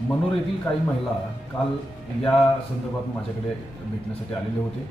मनोर येथील काही महिला काल या संदर्भात माझ्याकडे भेटण्यासाठी आलेले होते.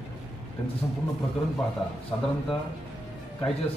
त्यांचं संपूर्ण प्रकरण पाहता साधारणतः काही ज्या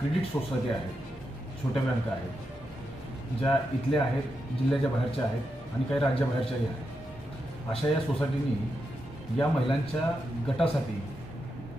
क्रेडिट सोसायटी आहेत छोट्या बँका आहेत ज्या इथल्या आहेत जिल्ह्याच्या बाहेरच्या आहेत आणि काही राज्याबाहेरच्याही आहेत. अशा या सोसायटीनी या महिलांच्या गटासाठी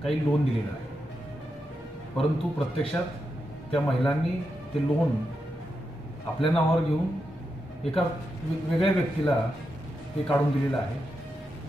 काही लोन दिलेलं आहे. परंतु प्रत्यक्षात त्या महिलांनी ते लोन आपल्या नावावर घेऊन एका वेगळ्या व्यक्तीला ते काढून दिलेलं आहे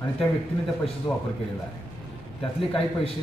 आणि त्या व्यक्तीने त्या पैशाचा वापर केलेला आहे. त्यातले काही पैसे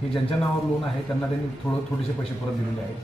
हे ज्यांच्या नावावर लोन आहे त्यांना त्यांनी थोडं थोडेसे पैसे परत दिलेले आहेत.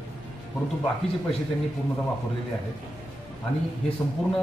परंतु बाकीचे पैसे त्यांनी पूर्णतः वापरलेले आहेत. आणि हे संपूर्ण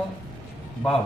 बाब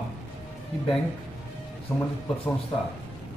ही बँक संबंधित पतसंस्था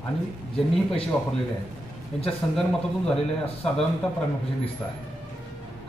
आणि ज्यांनीही पैसे वापरलेले आहेत यांच्या संगणमतातून झालेलं आहे असं साधारणतः प्रामुख्याने दिसतं आहे.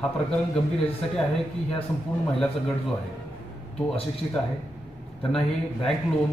हा प्रकरण गंभीर याच्यासाठी आहे की ह्या संपूर्ण महिलाचा गट जो आहे तो अशिक्षित आहे त्यांना हे बँक लोन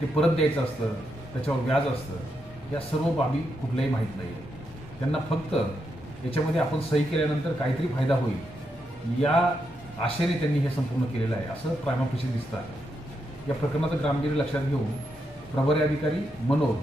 ते परत द्यायचं असतं त्याच्यावर व्याज असतं या सर्व बाबी कुठल्याही माहीत नाही आहे त्यांना फक्त याच्यामध्ये आपण सही केल्यानंतर काहीतरी फायदा होईल या आशेने त्यांनी हे संपूर्ण केलेलं आहे असं प्रायमापेशी दिसतं आहे. या प्रकरणाचं कामगिरी लक्षात घेऊन प्रभारी अधिकारी मनोर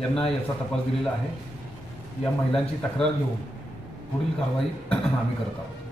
यांना याचा तपास दिलेला आहे. या महिलांची तक्रार घेऊन पुढील कारवाई आम्ही करत आहोत.